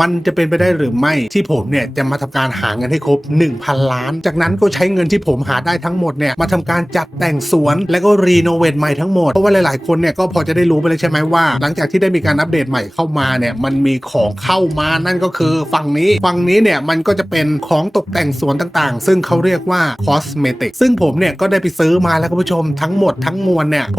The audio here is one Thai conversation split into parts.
มันจะเป็นไปได้หรือไม่ที่ผมเนี่ยจะมาทำการหาเงินให้ครบ 1,000 ล้าน จากนั้นก็ใช้เงินที่ผมหาได้ทั้งหมดเนี่ยมาทำการจัดแต่งสวนแล้วก็รีโนเวทใหม่ทั้งหมดเพราะว่าหลาย ๆ คนเนี่ยก็พอจะได้รู้ไปเลยใช่ไหมว่า หลังจากที่ได้มีการอัปเดตใหม่เข้ามาเนี่ยมันมีของเข้ามานั่นก็คือฝั่งนี้ฝั่งนี้เนี่ยมันก็จะเป็นของตกแต่งสวนต่าง ๆ ซึ่งเขาเรียกว่าคอสเมติกซึ่งผมเนี่ยก็ได้ไปซื้อมาแล้วคุณผู้ชมทั้งหมดทั้งมวลเนี่ยผ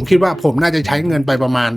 มคิดว่าผมน่าจะใช้เงินไปประมาณ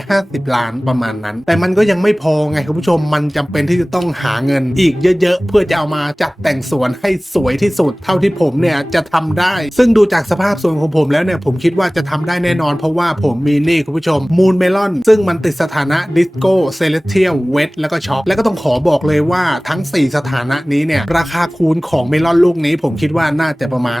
250 ล้านประมาณนั้น แต่มันก็ยังไม่พอไงคุณผู้ชมมันจำเป็นที่จะต้องหาเงินอีกเยอะ ๆ เพื่อจะเอามาจัดแต่งสวนให้สวยที่สุด เท่าที่ผมเนี่ยจะทำได้ ซึ่งดูจากสภาพสวนของผมแล้วเนี่ยผมคิดว่าจะทำได้แน่นอน เพราะว่าผมมีนี่คุณผู้ชมมูนเมลอนซึ่งมันติดสถานะดิสโก้เซเลเทียลเวทแล้วก็ช็อปแล้วก็ต้องขอบอกเลยว่าทั้ง 4 สถานะนี้เนี่ยราคาคูณของเมลอนลูกนี้ ผมคิดว่าน่าจะประมาณ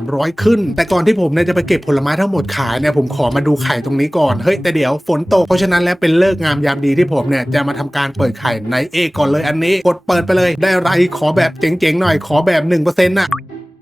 300 ขึ้น แต่ก่อนที่ผมเนี่ยจะไปเก็บผลไม้ทั้งหมดขายเนี่ยผมขอมาดูไข่ตรงนี้ก่อนเฮ้ยแต่เดี๋ยวฝนตกเพราะฉะนั้นแล้วเป็นเลิกงามยามดีที่ผมเนี่ยจะมาทำการเปิดไข่ในเอกก่อนเลยอันนี้กดเปิดไปเลยได้ไรขอแบบเจ๋งๆหน่อยขอแบบ1%น่ะ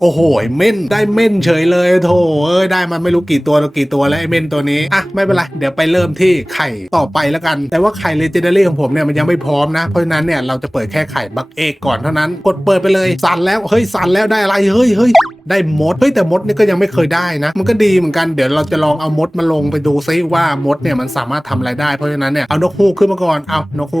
โอ้โหเม่นได้เม่นเฉยเลยโถเอ้ยได้มาไม่รู้กี่ตัวแล้วกี่ตัวแล้วไอ้เม่นตัวนี้อะไม่เป็นไรเดี๋ยวไปเริ่มที่ไข่ต่อไปแล้วกัน แต่ว่าไข่เลเจนดารี่ของผมเนี่ยมันยังไม่พร้อมนะเพราะฉะนั้นเนี่ยเราจะเปิดแค่ไข่บักเอกก่อนเท่านั้น กดเปิดไปเลยสั่นแล้วเฮ้ยสั่นแล้วได้อะไรเฮ้ยเฮ้ย ได้มด เฮ้ยแต่มดนี่ก็ยังไม่เคยได้นะ มันก็ดีเหมือนกันเดี๋ยวเราจะลองเอามดมาลงไปดูซิว่ามดเนี่ยมันสามารถทำอะไรได้ เพราะฉะนั้นเนี่ยเอานกฮูกขึ้นมาก่อน เอานกฮู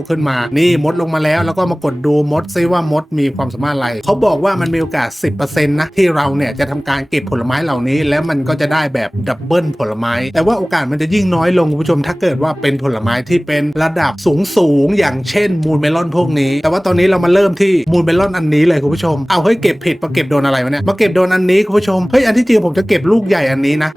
กขึ้นมา นี่มดลงมาแล้ว แล้วก็มากดดูมดซิว่ามดมีความสามารถอะไร เขาบอกว่ามันมีโอกาส 10%นะที่เราเนี่ยจะทำการเก็บผลไม้เหล่านี้ แล้วมันก็จะได้แบบดับเบิลผลไม้ แต่ว่าโอกาสมันจะยิ่งน้อยลงคุณผู้ชม ถ้าเกิดว่าเป็นผลไม้ที่เป็นระดับสูงสูงๆอย่างเช่นมูนเมลอนพวกนี้ แต่ว่าตอนนี้เรามาเริ่มที่มูนเมลอนอันนี้เลยคุณผู้ชม เอาเฮ้ยเก็บผิดมาเก็บโดนอะไรวะเนี่ย มาเก็บโดนอันนี้คุณผู้ชมเฮ้ยอันที่จริงผมจะเก็บลูกใหญ่อันนี้นะ แ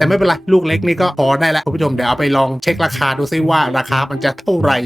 ต่ไม่เป็นไร ลูกเล็กนี่ก็พอได้แล้วคุณผู้ชมเดี๋ยวเอาไปลองเช็คราคาดูซิว่าราคามันจะเท่าไหร่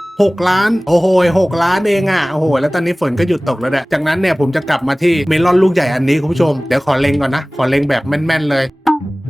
6ล้าน โอ้โหหกล้านเองอะโอ้โหแล้วตอนนี้ฝนก็หยุดตกแล้วแหละจากนั้นเนี่ยผมจะกลับมาที่เมลอนลูกใหญ่อันนี้คุณผู้ชมเดี๋ยวขอเล็งก่อนนะ ขอเล็งแบบแม่นๆเลย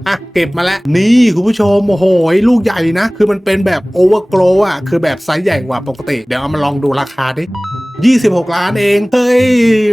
อะเก็บมาแล้ว นี่คุณผู้ชมโอ้โหลูกใหญ่นะ คือมันเป็นแบบโอเวอร์โกลอะคือแบบไซส์ใหญ่กว่าปกติ เดี๋ยวเอามาลองดูราคาดิ 26 ล้านเอง เฮ้ย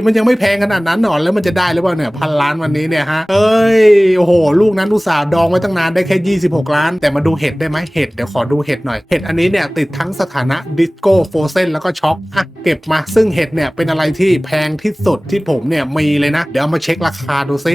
มันยังไม่แพงขนาดนั้นหนอนแล้วมันจะได้หรือเปล่าเนี่ยพันล้านวันนี้เนี่ยฮะ เอ้ย โอ้โห ลูกนั้นอุตส่าห์ดองไว้ตั้งนานได้แค่ 26 ล้าน แต่มาดูเห็ดได้ไหมเห็ด เดี๋ยวขอดูเห็ดหน่อย เห็ดอันนี้เนี่ยติดทั้งสถานะดิสโก้โฟเซนแล้วก็ช็อกอะเก็บมา ซึ่งเห็ดเนี่ยเป็นอะไรที่แพงที่สุดที่ผมเนี่ยมีเลยนะ เดี๋ยวเอามาเช็คราคาดูซิ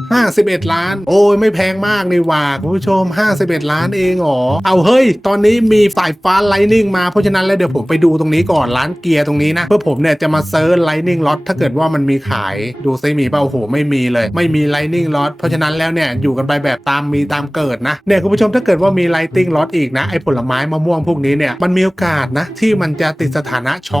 51 ล้าน โอ้ยไม่แพงมากนี่ว่าคุณผู้ชม 51 ล้านเองหรอ เอาเฮ้ย ตอนนี้มีสายฟ้าไลนิ่งมาเพราะฉะนั้นแล้วเดี๋ยวผมไปดูตรงนี้ก่อนร้านเกียร์ตรงนี้นะเพื่อผมเนี่ยจะมาเซิร์ชไลนิ่งล็อตถ้าเกิดว่ามันมีขายดูซิมีเปล่าโอ้โหไม่มีเลย ไม่มีไลนิ่งล็อตเพราะฉะนั้นแล้วเนี่ยอยู่กันไปแบบตามมีตามเกิดนะเนี่ยคุณผู้ชมถ้าเกิดว่ามีไลติ้งล็อตอีกนะไอ้ผลไม้มะม่วงพวกนี้เนี่ยมันมีโอกาสนะที่มันจะติดสถานะช็อ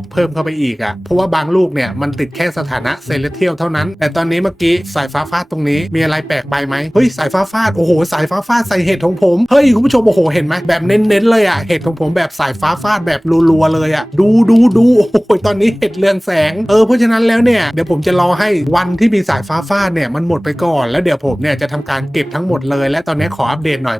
กเพิ่มเข้าไปอีกอะ่ะเพราะว่าบางลูกเนี่ยมันติดแค่สถานะเซเลเทียลเท่านั้น แต่ตอนนี้เมื่อกี้สายฟ้าฟาดตรงนี้มีอะไรแปลกไปไหมเฮ้ยสายฟ้าฟาดโอ้โหสายฟ้าฟาดใส่เห็ดของผมเฮ้ยคุณผู้ชมโอ้โหเห็นไหมแบบเน้นๆเลยอะ่ะเห็ดของผมแบบสายฟ้าฟาดแบบรัวๆเลยอะ่ะดูดูดูโอ้โหตอนนี้เห็ดเรืองแสงเออเพราะฉะนั้นแล้วเนี่ยเดี๋ยวผมจะรอให้วันที่มีสายฟ้าฟาดเนี่ยมันหมดไปก่อนแล้วเดี๋ยวผมเนี่ยจะทำการเก็บทั้งหมดเลย และตอนนี้ขออัปเดตหน่อย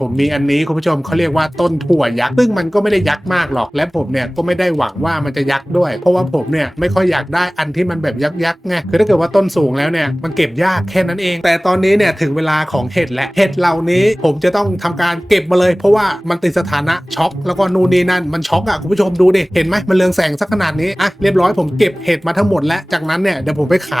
ผมมีอันนี้คุณผู้ชมเขาเรียกว่าต้นถั่วยักษ์ซึ่งมันก็ไม่ได้ยักษ์มากหรอก และผมเนี่ยก็ไม่ได้หวังว่ามันจะยักษ์ด้วย เพราะว่าผมเนี่ยไม่ค่อยอยากได้อันที่มันแบบยักษ์ยักษ์ไงคือถ้าเกิดว่าต้นสูงแล้วเนี่ยมันเก็บยากแค่นั้นเอง แต่ตอนนี้เนี่ยถึงเวลาของเห็ดและเห็ดเหล่านี้ผมจะต้องทำการเก็บมาเลย เพราะว่ามันติดสถานะช็อกแล้วก็นู่นนี่นั่นมันช็อกอะคุณผู้ชมดูดิเห็นไหมมันเรืองแสงสักขนาดนี้อะเรียบร้อยผมเก็บเห็ดมาทั้งหมดแล้วจากนั้นเนี่ยเดี๋ยวผมไปขา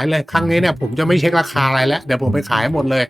ยเลยครั้งนี้เนี่ยผมจะไม่เช็คราคาอะไรแล้วเดี๋ยวผมไปขายหมดเลย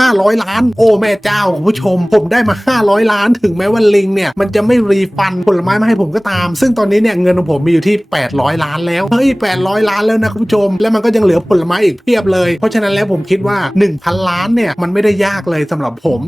500 ล้าน โอ้แม่เจ้าคุณผู้ชม ผมได้มา 500 ล้าน ถึงแม้ว่าลิงเนี่ยมันจะไม่รีฟันผลไม้มาให้ผมก็ตาม ซึ่งตอนนี้เนี่ยเงินของผมมีอยู่ที่ 800 ล้านแล้ว เฮ้ย 800 ล้านแล้วนะคุณผู้ชม แล้วมันก็ยังเหลือผลไม้อีกเพียบเลย เพราะฉะนั้นแล้วผมคิดว่า 1,000 ล้านเนี่ยมันไม่ได้ยากเลยสำหรับผม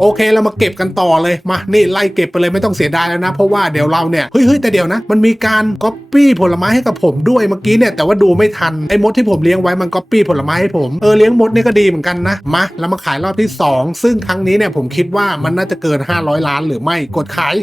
โอเคเรามาเก็บกันต่อเลยมานี่ไล่เก็บไปเลยไม่ต้องเสียดายแล้วนะ เพราะว่าเดี๋ยวเราเนี่ยเฮ้ยเฮ้ยแต่เดี๋ยวนะ มันมีการก๊อปปี้ผลไม้ให้กับผมด้วยเมื่อกี้เนี่ยแต่ว่าดูไม่ทันไอ้มดที่ผมเลี้ยงไว้มันก๊อปปี้ผลไม้ให้ผมเออเลี้ยงมดนี่ก็ดีเหมือนกันนะมาแล้วมาขายรอบที่ 2 ซึ่งครั้งนี้เนี่ยผมคิดว่ามันน่าจะเกิน 500 ล้านหรือไม่กดขาย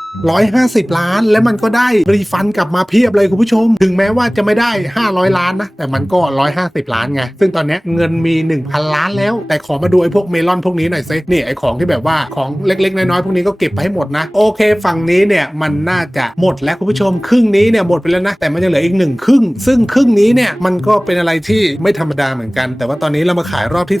150 ล้าน แล้วมันก็ได้รีฟันกลับมาเพียบเลยคุณผู้ชม ถึงแม้ว่าจะไม่ได้ 500 ล้านนะ แต่มันก็ 150 ล้านไง ซึ่งตอนนี้เงินมี 1,000 ล้านแล้ว แต่ขอมาดูไอ้พวกเมลอนพวกนี้หน่อยซินี่ไอ้ของที่แบบว่าของเล็กๆ น้อยๆ พวกนี้ก็เก็บไปให้หมดนะ โอเค ฝั่งนี้เนี่ยมันน่าจะหมดแล้วคุณผู้ชม ครึ่งนี้เนี่ยหมดไปแล้วนะ แต่มันยังเหลืออีกหนึ่งครึ่ง ซึ่งครึ่งนี้เนี่ยมันก็เป็นอะไรที่ไม่ธรรมดาเหมือนกัน แต่ว่าตอนนี้เรามาขายรอบที่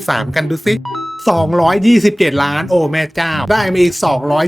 3 กันดูซิ 227 ล้าน โอ้แม่เจ้า ได้มาอีก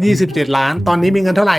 227 ล้าน ตอนนี้มีเงินเท่าไหร่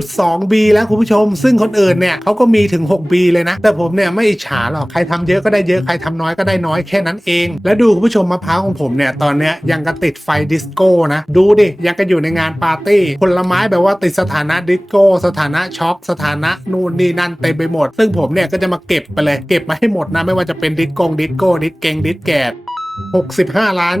1.2 B แล้วคุณผู้ชม ซึ่งคนอื่นเนี่ยเขาก็มีถึง 6 B เลยนะ แต่ผมเนี่ยไม่อิจฉาหรอก ใครทำเยอะก็ได้เยอะ ใครทำน้อยก็ได้น้อยแค่นั้นเอง และดูคุณผู้ชมมะพร้าวของผมเนี่ย ตอนเนี้ยยังกระติดไฟดิสโก้นะ ดูดิ ยังก็อยู่ในงานปาร์ตี้ ผลไม้แบบว่าติดสถานะดิสโก้ สถานะช็อก สถานะนู่นนี่นั่นเต็มไปหมด ซึ่งผมเนี่ยก็จะมาเก็บไปเลย เก็บมาให้หมดนะ ไม่ว่าจะเป็นดิสกงดิสโก้ ดิสเกงดิสแกด 65 ล้านเ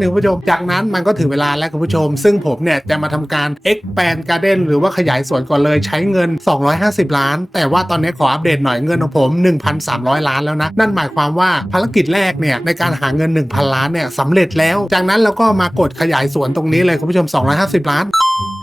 นี่ยคุณผู้ชม จากนั้นมันก็ถึงเวลาแล้วคุณผู้ชม ซึ่งผมเนี่ยจะมาทำการ expand garden หรือว่าขยายสวนก่อนเลยใช้เงิน 250 ล้าน แต่ว่าตอนนี้ขออัปเดตหน่อยเงินของผม 1,300 ล้านแล้วนะ นั่นหมายความว่าภารกิจแรกเนี่ยในการหาเงิน 1,000 ล้านเนี่ยสำเร็จแล้ว จากนั้นเราก็มากดขยายสวนตรงนี้เลยคุณผู้ชม 250 ล้าน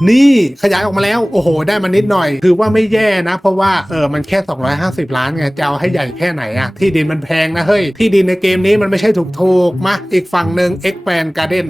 นี่ขยายออกมาแล้ว โอ้โห ได้มานิดหน่อย คือว่าไม่แย่นะ เพราะว่าเออมันแค่ 250 ล้านไงจะเอาให้ใหญ่แค่ไหนอะที่ดินมันแพงนะเฮ้ยที่ดินในเกมนี้มันไม่ใช่ถูกๆมาอีกฝั่งหนึ่ง expand garden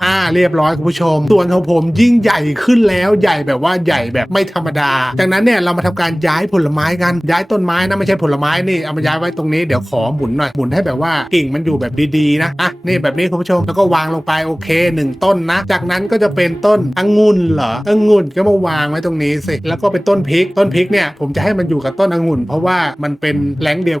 อ่าเรียบร้อยคุณผู้ชม ส่วนของผมยิ่งใหญ่ขึ้นแล้วใหญ่แบบว่าใหญ่แบบไม่ธรรมดาจากนั้นเนี่ยเรามาทำการย้ายผลไม้กันย้ายต้นไม้นะไม่ใช่ผลไม้นี่เอามาย้ายไว้ตรงนี้เดี๋ยวขอหมุนหน่อยหมุนให้แบบว่ากิ่งมันอยู่แบบดีๆนะอะนี่แบบนี้คุณผู้ชมแล้วก็วางลงไปโอเคหนึ่งต้นนะ จากนั้นก็จะเป็นต้นองุ่นเหรอองุ่นก็มาวางไว้ตรงนี้สิแล้วก็เป็นต้นพริก ต้นพริกเนี่ยผมจะให้มันอยู่กับต้นองุ่น เพราะว่ามันเป็นแหล่งเดียว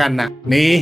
กันนะนี่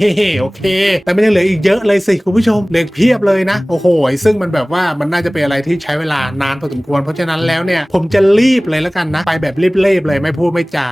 โอเค แต่มันยังเหลืออีกเยอะเลยสิคุณผู้ชมเหลือเพียบเลยนะ โอ้โหซึ่งมันแบบว่ามันน่าจะเป็นอะไรที่ใช้เวลานานพอสมควร เพราะฉะนั้นแล้วเนี่ยผมจะรีบเลยแล้วกันนะ ไปแบบรีบๆเลยไม่พูดไม่จา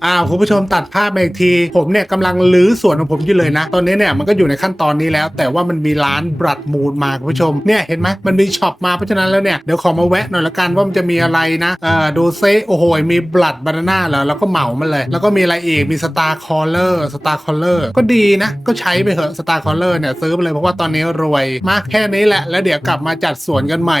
อ้าวคุณผู้ชมตัดภาพมาอีกทีผมเนี่ยกำลังลื้อส่วนของผมอยู่เลยนะ ตอนนี้เนี่ยมันก็อยู่ในขั้นตอนนี้แล้ว แต่ว่ามันมีร้านบรัดมูลมาคุณผู้ชมเนี่ยเห็นไหมมันมีช็อปมาเพราะฉะนั้นแล้วเนี่ยเดี๋ยวขอมาแวะหน่อยละกันว่ามันจะมีอะไรนะเอ่อดูเซโอ้โหมีบลัดบานาน่าแล้วแล้วก็เหมามันเลย แล้วก็มีอะไรอีกมีสตาร์คอลเลอร์สตาร์คอลเลอร์ก็ดีนะก็ใช้ไปเถอะสตาร์คอลเลอร์เนี่ยซื้อไปเลยเพราะว่าตอนนี้รวยมากแค่นี้แหละ แล้วเดี๋ยวกลับมาจัดสวนกันใหม่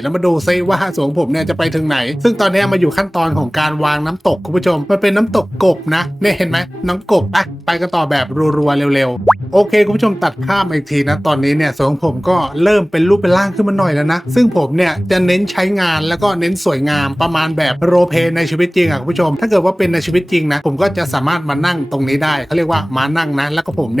แล้วมาดูซิว่าสวนผมเนี่ยจะไปถึงไหน ซึ่งตอนนี้มาอยู่ขั้นตอนของการวางน้ำตกคุณผู้ชมมันเป็นน้ำตกกบนะเนี่ยเห็นไหมน้ำกบอะไปกันต่อแบบรัวๆเร็วๆ โอเค คุณผู้ชมตัดภาพมอีกทีนะ ตอนนี้เนี่ยสวนของผมก็เริ่มเป็นรูปเป็นร่างขึ้นมาหน่อยแล้วนะ ซึ่งผมเนี่ยจะเน้นใช้งานแล้วก็เน้นสวยงามประมาณแบบโรเพในชีวิตจริงอะคุณผู้ชม ถ้าเกิดว่าเป็นในชีวิตจริงนะ ผมก็จะสามารถมานั่งตรงนี้ได้เขาเรียกว่ามานั่งนะ แล้วก็ผมเ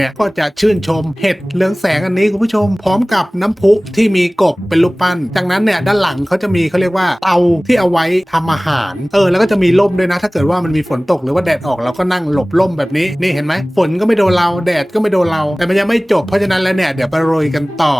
นี่ยก็จะชื่นชมเห็ดเรืองแสงอันนี้คุณผู้ชม พร้อมกับน้ำพุที่มีกบเป็นรูปปั้น จากนั้นเนี่ยด้านหลังเขาจะมีเขาเรียกว่าเตาที่เอาไว้ทำอาหาร เออแล้วก็จะมีร่มด้วยนะ ถ้าเกิดว่ามันมีฝนตกหรือว่าแดดออกเราก็นั่งหลบล่มแบบนี้นี่เห็นไหมฝนก็ไม่โดนเราแดดก็ไม่โดนเรา แต่มันยังไม่จบเพราะฉะนั้นแล้วเนี่ยเดี๋ยวไปโรยกันต่อ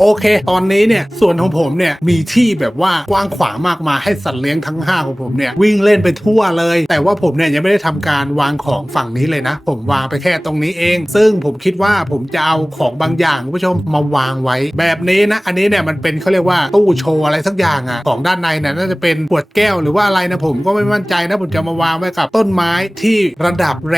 โอเค ตอนนี้เนี่ยส่วนของผมเนี่ยมีที่แบบว่ากว้างขวางมากมายให้สัตว์เลี้ยงทั้ง 5 ของผมเนี่ยวิ่งเล่นไปทั่วเลย แต่ว่าผมเนี่ยยังไม่ได้ทำการวางของฝั่งนี้เลยนะ ผมวางไปแค่ตรงนี้เอง ซึ่งผมคิดว่าผมจะเอาของบางอย่างคุณผู้ชมมาวางไว้ แบบนี้นะ อันนี้เนี่ยมันเป็นเขาเรียกว่าตู้โชว์อะไรสักอย่างอะของด้านในเนี่ยน่าจะเป็นขวดแก้วหรือว่าอะไรนะผมก็ไม่มั่นใจนะผมจะมาวางไว้กับต้นไม้ที่ระดับแร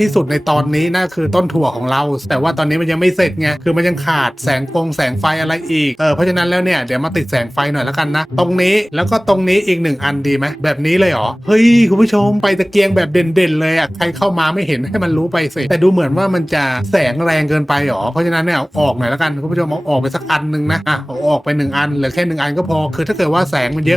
ที่สุดในตอนนี้นะคือต้นถั่วของเรา แต่ว่าตอนนี้มันยังไม่เสร็จไงคือมันยังขาดแสงฟงแสงไฟอะไรอีก เออเพราะฉะนั้นแล้วเนี่ยเดี๋ยวมาติดแสงไฟหน่อยแล้วกันนะ ตรงนี้แล้วก็ตรงนี้อีกหนึ่งอันดีไหมแบบนี้เลยเหรอ เฮ้ยคุณผู้ชมไปตะเกียงแบบเด่นๆเลยอะใครเข้ามาไม่เห็นให้มันรู้ไปสิแต่ดูเหมือนว่ามันจะแสงแรงเกินไปเหรอเพราะฉะนั้นเนี่ยเอาออกหน่อยแล้วกันคุณผู้ชมเอาออกไปสักอันหนึ่งนะอะเอาออกไปหนึ่งอันเหลือแค่หนึ่งอันก็พอคือถ้าเกิดว่าแสงมันเยอ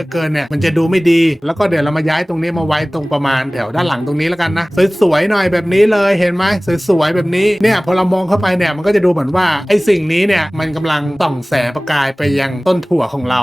ะเกินเนี่ยมันจะดูไม่ดี แล้วก็เดี๋ยวเรามาย้ายตรงนี้มาไว้ตรงประมาณแถวด้านหลังตรงนี้แล้วกันนะสวยๆหน่อยแบบนี้เลยเห็นไหมสวยๆแบบนี้เนี่ยพอเรามองเข้าไปเนี่ยมันก็จะดูเหมือนว่าไอ้สิ่งนี้เนี่ยมันกำลังส่องแสงประกายไปยังต้นถั่วของเรา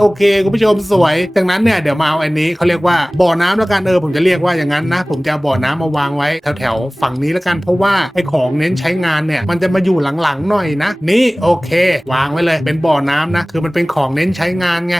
โอเค คุณผู้ชมสวย จากนั้นเนี่ยเดี๋ยวมาเอาอันนี้เขาเรียกว่าบ่อน้ำแล้วกันเออผมจะเรียกว่าอย่างนั้นนะ ผมจะเอาบ่อน้ำมาวางไว้แถวๆฝั่งนี้แล้วกันเพราะว่าไอ้ของเน้นใช้งานเนี่ยมันจะมาอยู่หลังๆหน่อยนะ นี่โอเค วางไว้เลยเป็นบ่อน้ำนะ คือมันเป็นของเน้นใช้งานไง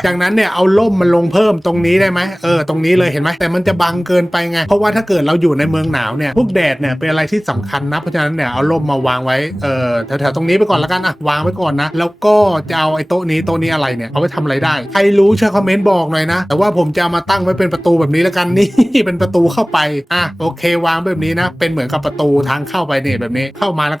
จากนั้นเนี่ยเอาล่มมันลงเพิ่มตรงนี้ได้ไหมเออตรงนี้เลยเห็นไหมแต่มันจะบังเกินไปไง เพราะว่าถ้าเกิดเราอยู่ในเมืองหนาวเนี่ยพวกแดดเนี่ยเป็นอะไรที่สำคัญนะเพราะฉะนั้นเนี่ยเอาล่มมาวางไว้เออแถวๆตรงนี้ไปก่อนละกันอะวางไว้ก่อนนะ แล้วก็จะเอาไอ้โต๊ะนี้โต๊ะนี้อะไรเนี่ยเอาไปทำอะไรได้ใครรู้ช่วยคอมเมนต์บอกหน่อยนะ แต่ว่าผมจะมาตั้งไว้เป็นประตูแบบนี้ล้วกันนี่เป็นประตูเข้าไปอะโอเควางแบบนี้นะ เป็นเหมือนกับประตูทางเข้าไปเนี่ยแบบนี้เข้ามาแล้ว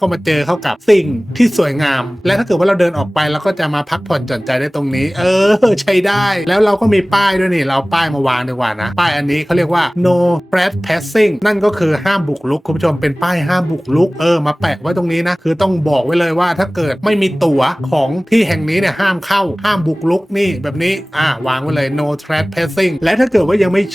ก็มาเจอเข้ากับสิ่งที่สวยงาม และถ้าเกิดว่าเราเดินออกไปเราก็จะมาพักผ่อนหย่อนใจได้ตรงนี้ เออใช้ได้ แล้วเราก็มีป้ายด้วยนี่ เราป้ายมาวางดีกว่านะ ป้ายอันนี้เขาเรียกว่า no trespassing นั่นก็คือห้ามบุกรุกคุณผู้ชมเป็นป้ายห้ามบุกรุกเออมาแปะไว้ตรงนี้นะ คือต้องบอกไว้เลยว่าถ้าเกิดไม่มีตั๋วของที่แห่งนี้เนี่ยห้ามเข้าห้ามบุกรุกนี่แบบนี้อ่าวางไว้เลย no trespassing และถ้าเกิดว่ายังไม่เ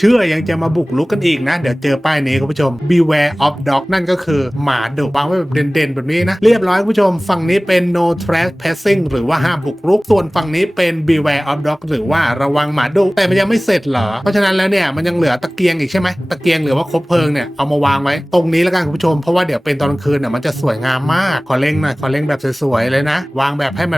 ชื่อยังจะมาบุกรุกกันอีกนะ เดี๋ยวเจอป้ายนี้คุณผู้ชม beware of dog นั่นก็คือหมาดุวางไว้แบบเด่นๆ แบบนี้นะ เรียบร้อยคุณผู้ชม ฝั่งนี้เป็น no trespassing หรือว่าห้ามบุกรุก ส่วนฝั่งนี้เป็น beware of dog หรือว่าระวังหมาดุแต่มันยังไม่เสร็จเหรอ เพราะฉะนั้นแล้วเนี่ยมันยังเหลือตะเกียงอีกใช่ไหมตะเกียงหรือว่าคบเพลิงเนี่ยเอามาวางไว้ตรงนี้แล้วกันคุณผู้ชมเพราะว่าเดี๋ยวเป็นตอนกลางคืนเนี่ยมันจะสวยงามมากขอเล่งหน่อยขอเล่งแบบสวยๆเลยนะ วางแบบให้มั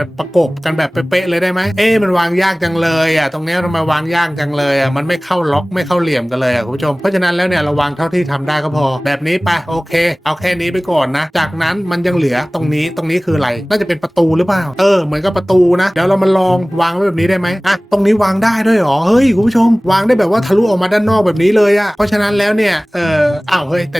นประกบกันแบบเป๊ะๆเลยได้ไหมเอ๊ะมันวางยากจังเลยอะตรงนี้ทำไมวางยากจังเลยอะมันไม่เข้าล็อกไม่เข้าเหลี่ยมกันเลยอะคุณผู้ชมเพราะฉะนั้นแล้วเนี่ยเราวางเท่าที่ทำได้ก็พอ แบบนี้ไปโอเค เอาแค่นี้ไปก่อนนะ จากนั้นมันยังเหลือตรงนี้ตรงนี้คืออะไรน่าจะเป็นประตูหรือเปล่า เออเหมือนกับประตูนะเดี๋ยวเรามาลองวางไว้แบบนี้ได้ไหมอะตรงนี้วางได้ด้วยเหรอเฮ้ยคุณผู้ชม วางได้แบบว่าทะลุออกมาด้านนอกแบบนี้เลยอะเพราะฉะนั้นแล้วเนี่ยเอออ้าวเฮ้ยแต่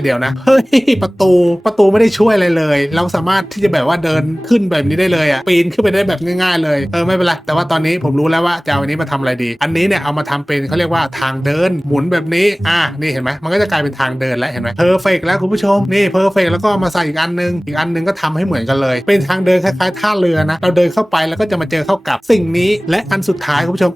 เดี๋ยวนะเฮ้ยประตูประตูไม่ได้ช่วยอะไรเลย เราสามารถที่จะแบบว่าเดินขึ้นแบบนี้ได้เลยอะปีนขึ้นไปได้แบบง่ายๆเลยเออไม่เป็นไรแต่ว่าตอนนี้ผมรู้แล้วว่าจะเอาอันนี้มาทำอะไรดี อันนี้เนี่ยเอามาทำเป็นเขาเรียกว่าทางเดินหมุนแบบนี้อะนี่เห็นไหมมันก็จะกลายเป็นทางเดินแล้วเห็นไหมเพอร์เฟกแล้วคุณผู้ชมนี่เพอร์เฟกแล้วก็มาใส่อีกอันนึงอีกอันนึงก็ทำให้เหมือนกันเลย เป็นทางเดินคล้ายๆท่าเรือนะเราเดินเข้าไปแล้วก็จะมาเจอเข้ากับสิ่งนี้และอันสุดท้ายคุณผู้ชม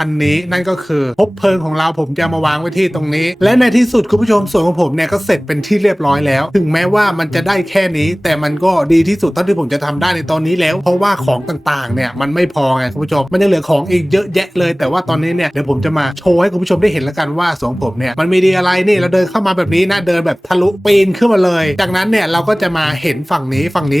อันนี้นั่นก็คือพบเพลิงของเราผมจะมาวางไว้ที่ตรงนี้ และในที่สุดคุณผู้ชมส่วนของผมเนี่ยก็เสร็จเป็นที่เรียบร้อยแล้ว ถึงแม้ว่ามันจะได้แค่นี้ แต่มันก็ดีที่สุดเท่าที่ผมจะทำได้ในตอนนี้แล้ว เพราะว่าของต่างๆเนี่ยมันไม่พอไงคุณผู้ชมมันยังเหลือของอีกเยอะแยะเลย แต่ว่าตอนนี้เนี่ยเดี๋ยวผมจะมาโชว์ให้คุณผู้ชมได้เห็นแล้วกันว่าสวนของผมเนี่ยมันมีดีอะไรนี่เราเดินเข้ามาแบบนี้นะเดินแบบทะลุปีนขึ้นมาเลย จากนั้นเนี่ยเราก็จะมาเห็นฝั่งนี้ฝั่งนี้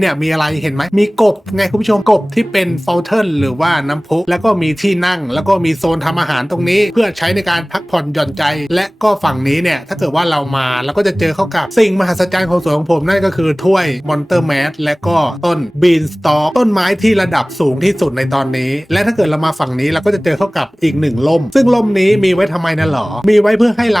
เนี่ยมีอะไรเห็นไหมมีกบไงคุณผู้ชมกบที่เป็นฟลเทนหรือว่าน้ำพุแล้วก็มีที่นั่งแล้วก็มีโซนทำอาหารตรงนี้ เพื่อใช้ในการพักผ่อนหย่อนใจ และก็ฝั่งนี้เนี่ยถ้าเกิดว่าเรามาเราก็จะเจอเข้ากับสิ่งมหัศจรรย์ของสวนของผมนั่นก็คือถ้วยมอนเตอร์แมสและก็ต้นบีนสตอ k ต้นไม้ที่ระดับสูงที่สุดในตอนนี้ และถ้าเกิดเรามาฝั่งนี้เราก็จะเจอเข้ากับอีกหนึ่งล่ม ซึ่งล่มนี้มีไว้ทำไมนะหรอ มีไว้เพื่อให้เร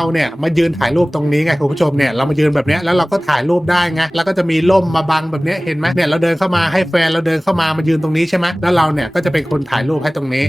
าเนี่ยมายืนถ่ายรูปตรงนี้ไงคุณผู้ชมเนี่ยเรามายืนแบบนี้แล้วเราก็ถ่ายรูปได้ไงแล้วก็จะมีล่มมาบังแบบนี้เห็นไหมเนี่ยเราเดินเข้ามาให้แฟนเราเดินเข้ามามายืนตรงนี้ใช่ไหมแล้วเราเนี่ยก็จะเป็นคนถ่ายรูปให้ตรงนี้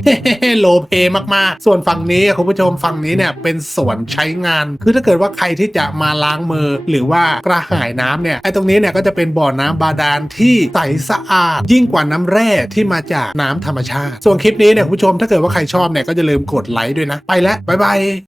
โลเพมากๆ ส่วนฝั่งนี้คุณผู้ชมฝั่งนี้เนี่ยเป็นสวนใช้งาน คือถ้าเกิดว่าใครที่จะมาล้างมือหรือว่ากระหายน้ำเนี่ยไอ้ตรงนี้เนี่ยก็จะเป็นบ่อน้ำบาดาลที่ใสสะอาด ยิ่งกว่าน้ำแร่ที่มาจากน้ำธรรมชาติ ส่วนคลิปนี้เนี่ยคุณผู้ชมถ้าเกิดว่าใครชอบเนี่ยก็จะลืมกดไลค์ด้วยนะ ไปแล้วบ๊ายบาย